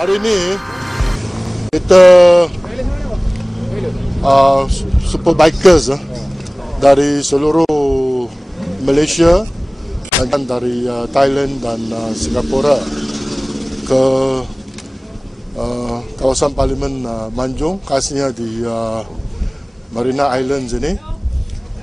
Hari ini kita uh, super bikers uh, dari seluruh Malaysia dan dari uh, Thailand dan uh, Singapura ke uh, kawasan Parlimen uh, Manjung khasnya di uh, Marina Islands ini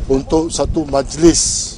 untuk satu majlis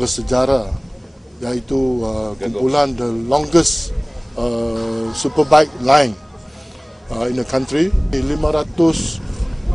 bersejarah iaitu uh, kumpulan the longest uh, superbike line uh, in the country 500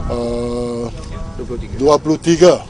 uh, 23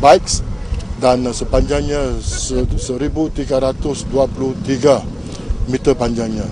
bikes dan sepanjangnya se- 1323 meter panjangnya.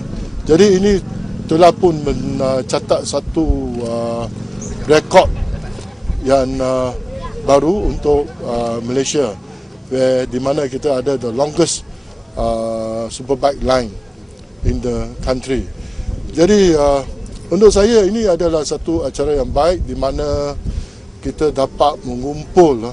Jadi ini telah pun mencatat satu uh, rekod yang uh, baru untuk uh, Malaysia where di mana kita ada the longest uh, superbike line in the country. Jadi uh, untuk saya ini adalah satu acara yang baik di mana kita dapat mengumpul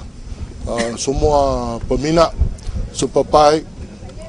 uh, semua peminat superbike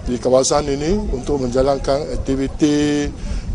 di kawasan ini untuk menjalankan aktiviti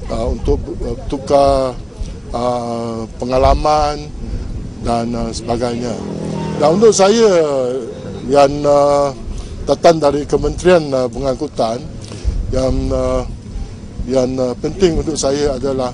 uh, untuk uh, tukar uh, pengalaman dan uh, sebagainya. Dan untuk saya yang uh, datang dari Kementerian uh, Pengangkutan yang uh, yang uh, penting untuk saya adalah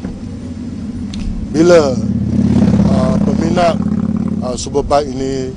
bila uh, peminat uh, superbike ini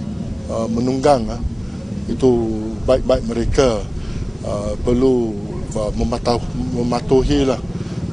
uh, menunggang uh, itu baik-baik mereka uh, perlu uh, mematuh, mematuhi lah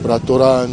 peraturan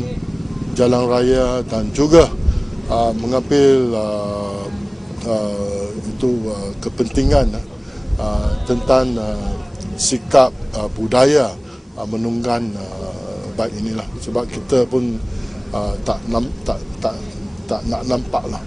jalan raya dan juga uh, mengambil uh, uh, itu uh, kepentingan uh, tentang uh, sikap uh, budaya uh, menunggang uh, baik inilah sebab kita pun uh, tak nam, tak tak tak nak nampak lah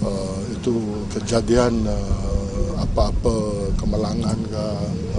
uh, itu kejadian uh, apa-apa kemalangan ke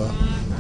uh,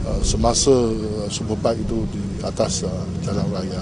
uh, semasa superbike itu di atas uh, jalan raya.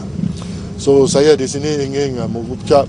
So saya di sini ingin uh, mengucap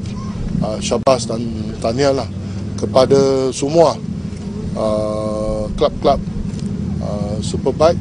uh, syabas dan tahniah lah kepada semua uh, klub-klub uh, superbike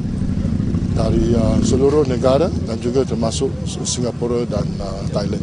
dari uh, seluruh negara dan juga termasuk Singapura dan uh, Thailand.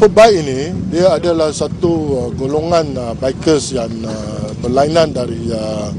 Superbike ini dia adalah satu uh, golongan uh, bikers yang uh, berlainan dari uh,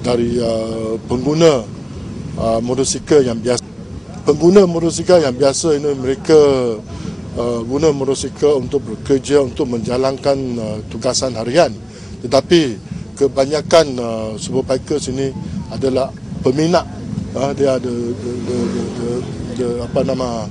dari uh, pengguna uh, motosikal yang biasa. Pengguna motosikal yang biasa ini mereka uh, guna motosikal untuk bekerja untuk menjalankan uh, tugasan harian. Tetapi kebanyakan uh, superbikers ini adalah peminat uh, dia ada the, the, the, the, the, apa nama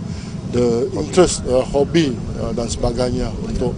the interest uh, hobi uh, dan sebagainya untuk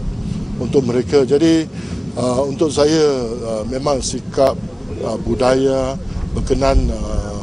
untuk mereka. Jadi uh, untuk saya uh, memang sikap uh, budaya berkenan uh,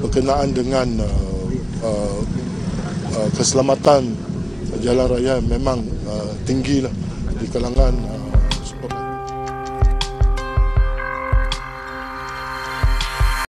berkenaan dengan uh, uh, uh, keselamatan jalan raya memang uh, tinggi lah di kalangan uh,